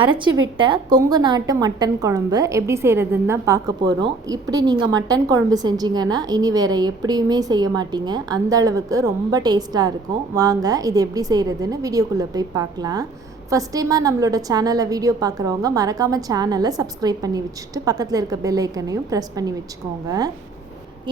அரைச்சி விட்ட கொங்கு நாட்டு மட்டன் குழம்பு எப்படி செய்கிறதுன்னு தான் பார்க்க போகிறோம் இப்படி நீங்கள் மட்டன் குழம்பு செஞ்சீங்கன்னா இனி வேறு எப்படியுமே செய்ய மாட்டீங்க. அந்த அளவுக்கு ரொம்ப டேஸ்ட்டாக இருக்கும். வாங்க இது எப்படி செய்கிறதுன்னு வீடியோக்குள்ளே போய் பார்க்கலாம். ஃபஸ்ட் டைமாக நம்மளோட சேனலை வீடியோ பார்க்குறவங்க மறக்காமல் சேனலை சப்ஸ்கிரைப் பண்ணி வச்சுட்டு பக்கத்தில் இருக்க பெல் ஐக்கனையும் ப்ரெஸ் பண்ணி வச்சுக்கோங்க.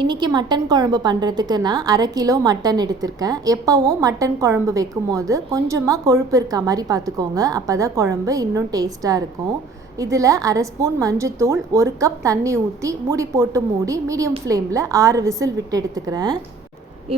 இன்றைக்கி மட்டன் குழம்பு பண்ணுறதுக்கு நான் அரை கிலோ மட்டன் எடுத்திருக்கேன். எப்போவும் மட்டன் குழம்பு வைக்கும் போது கொஞ்சமாக கொழுப்பு இருக்க மாதிரி பார்த்துக்கோங்க. அப்போ தான் குழம்பு இன்னும் டேஸ்ட்டாக இருக்கும். இதில் அரை ஸ்பூன் மஞ்சத்தூள் ஒரு கப் தண்ணி ஊற்றி மூடி போட்டு மூடி மீடியம் ஃப்ளேமில் ஆறு விசில் விட்டு எடுத்துக்கிறேன்.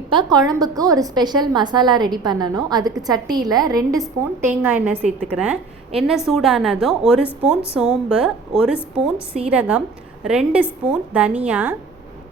இப்போ குழம்புக்கு ஒரு ஸ்பெஷல் மசாலா ரெடி பண்ணணும். அதுக்கு சட்டியில் ரெண்டு ஸ்பூன் தேங்காய் எண்ணெய் சேர்த்துக்கிறேன். எண்ணெய் சூடானதும் ஒரு ஸ்பூன் சோம்பு ஒரு ஸ்பூன் சீரகம் ரெண்டு ஸ்பூன் தனியா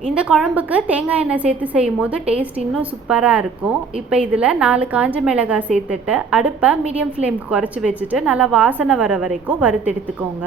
இந்த குழம்புக்கு தேங்காய் எண்ணெய் சேர்த்து செய்யும் போது டேஸ்ட் இன்னும் சூப்பராக இருக்கும். இப்போ இதில் நாலு காஞ்ச மிளகாய் சேர்த்துட்டு அடுப்பை மீடியம் ஃப்ளேம்க்கு குறைச்சி வச்சுட்டு நல்லா வாசனை வர வரைக்கும் வறுத்தெடுத்துக்கோங்க.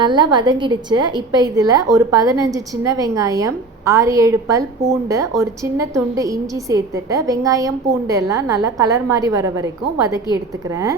நல்லா வதங்கிடுச்சு. இப்போ இதில் ஒரு பதினஞ்சு சின்ன வெங்காயம் ஆறு ஏழு பல் பூண்டு ஒரு சின்ன துண்டு இஞ்சி சேர்த்துட்டு வெங்காயம் பூண்டு எல்லாம் நல்லா கலர் மாதிரி வர வரைக்கும் வதக்கி எடுத்துக்கிறேன்.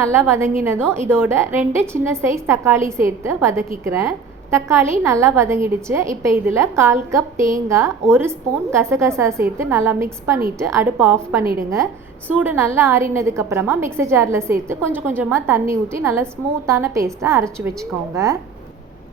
நல்லா வதங்கினதும் இதோட ரெண்டு சின்ன சைஸ் தக்காளி சேர்த்து வதக்கிக்கிறேன். தக்காளி நல்லா வதங்கிடுச்சு. இப்போ இதில் கால் கப் தேங்காய் ஒரு ஸ்பூன் கசகசா சேர்த்து நல்லா மிக்ஸ் பண்ணிவிட்டு அடுப்பை ஆஃப் பண்ணிவிடுங்க சூடு நல்லா ஆறினதுக்கப்புறமா மிக்ஸி ஜாரில் சேர்த்து கொஞ்சம் கொஞ்சமாக தண்ணி ஊற்றி நல்லா ஸ்மூத்தான பேஸ்ட்டாக அரைச்சி வச்சுக்கோங்க.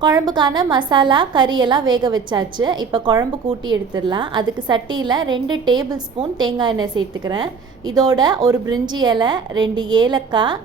குழம்புக்கான மசாலா கறியெல்லாம் வேக வச்சாச்சு. இப்போ குழம்பு கூட்டி எடுத்துடலாம். அதுக்கு சட்டியில் ரெண்டு டேபிள் ஸ்பூன் தேங்காய் எண்ணெய் சேர்த்துக்கிறேன். இதோட ஒரு பிரிஞ்சி இலை ரெண்டு ஏலக்காய்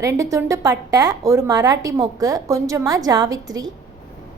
ரெண்டு துண்டு பட்டை ஒரு மராட்டி மொக்கு கொஞ்சமாக ஜாவித்ரி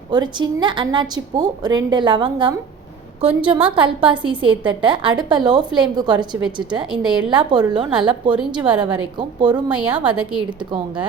ஒரு சின்ன அன்னாச்சி பூ ரெண்டு லவங்கம் கொஞ்சமாக கல்பாசி சேர்த்துட்டு அடுப்பை லோ ஃப்ளேம்க்கு குறைச்சி வச்சுட்டு இந்த எல்லா பொருளும் நல்லா பொரிஞ்சு வர வரைக்கும் பொறுமையாக வதக்கி எடுத்துக்கோங்க.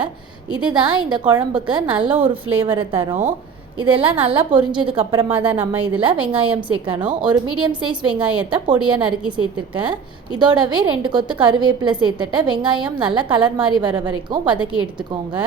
இதுதான் இந்த குழம்புக்கு நல்ல ஒரு ஃப்ளேவரை தரும். இதெல்லாம் நல்லா பொரிஞ்சதுக்கு அப்புறமா தான் நம்ம இதில் வெங்காயம் சேர்க்கணும். ஒரு மீடியம் சைஸ் வெங்காயத்தை பொடியாக நறுக்கி சேர்த்துருக்கேன். இதோடவே ரெண்டு கொத்து கருவேப்பிலை சேர்த்துட்டு வெங்காயம் நல்லா கலர் மாதிரி வர வரைக்கும் வதக்கி எடுத்துக்கோங்க.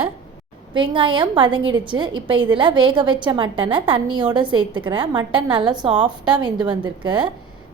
வெங்காயம் வதங்கிடுச்சு. இப்போ இதில் வேக வச்ச மட்டனை தண்ணியோடு சேர்த்துக்கிறேன். மட்டன் நல்லா சாஃப்டாக வெந்து வந்திருக்கு.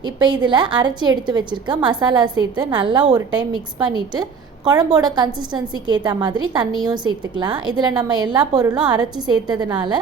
இப்போ இதில் அரைச்சி எடுத்து வச்சுருக்க மசாலா சேர்த்து நல்லா ஒரு டைம் மிக்ஸ் பண்ணிவிட்டு குழம்போட கன்சிஸ்டன்சிக்கு ஏற்ற மாதிரி தண்ணியும் சேர்த்துக்கலாம். இதில் நம்ம எல்லா பொருளும் அரைச்சி சேர்த்ததுனால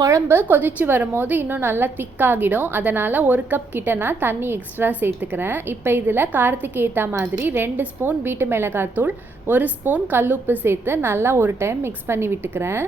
குழம்பு கொதித்து வரும்போது இன்னும் நல்லா திக்காகிடும். அதனால் ஒரு கப் கிட்ட நான் தண்ணி எக்ஸ்ட்ரா சேர்த்துக்கிறேன். இப்போ இதில் காரத்துக்கு ஏற்ற மாதிரி ரெண்டு ஸ்பூன் வீட்டு மிளகாத்தூள் ஒரு ஸ்பூன் கல்லுப்பு சேர்த்து நல்லா ஒரு டைம் மிக்ஸ் பண்ணி விட்டுக்கிறேன்.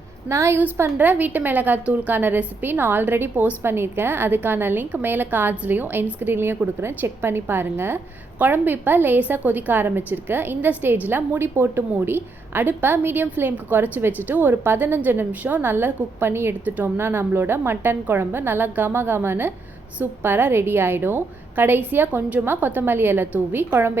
நான் யூஸ் பண்ணுற வீட்டு மிளகாய் தூளுக்கான ரெசிபி நான் ஆல்ரெடி போஸ்ட் பண்ணியிருக்கேன். அதுக்கான லிங்க் மேலே கார்ட்ஸ்லேயும் என்ஸ்க்ரீன்லேயும் கொடுக்குறேன். செக் பண்ணி பாருங்கள் குழம்பு இப்போ லேசாக கொதிக்க ஆரம்பிச்சிருக்கு. இந்த ஸ்டேஜில் மூடி போட்டு மூடி அடுப்பை மீடியம் ஃப்ளேம்க்கு குறைச்சி வச்சுட்டு ஒரு பதினஞ்சு நிமிஷம் நல்லா குக் பண்ணி எடுத்துட்டோம்னா நம்மளோட மட்டன் குழம்பு நல்லா கம கமன்னு சூப்பராக ரெடி ஆகிடும் கடைசியாக கொஞ்சமாக கொத்தமல்லி இலை தூவி குழம்பு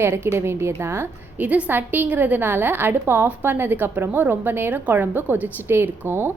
இறக்கிட வேண்டியதான் இது சட்டிங்கிறதுனால அடுப்பு ஆஃப் பண்ணதுக்கப்புறமும் ரொம்ப நேரம் குழம்பு கொதிச்சுட்டே இருக்கும்.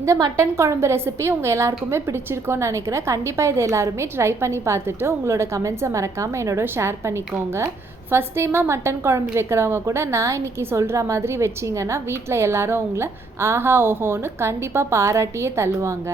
இந்த மட்டன் குழம்பு ரெசிபி உங்கள் எல்லாருக்குமே பிடிச்சிருக்கோன்னு நினைக்கிறேன். கண்டிப்பாக இதை எல்லாருமே ட்ரை பண்ணி பார்த்துட்டு உங்களோட கமெண்ட்ஸை மறக்காமல் என்னோட ஷேர் பண்ணிக்கோங்க. ஃபஸ்ட் டைமாக மட்டன் குழம்பு வைக்கிறவங்க கூட நான் இன்றைக்கி சொல்கிற மாதிரி வச்சிங்கன்னா வீட்டில் எல்லாரும் உங்களை ஆஹா ஓஹோன்னு கண்டிப்பாக பாராட்டியே தள்ளுவாங்க.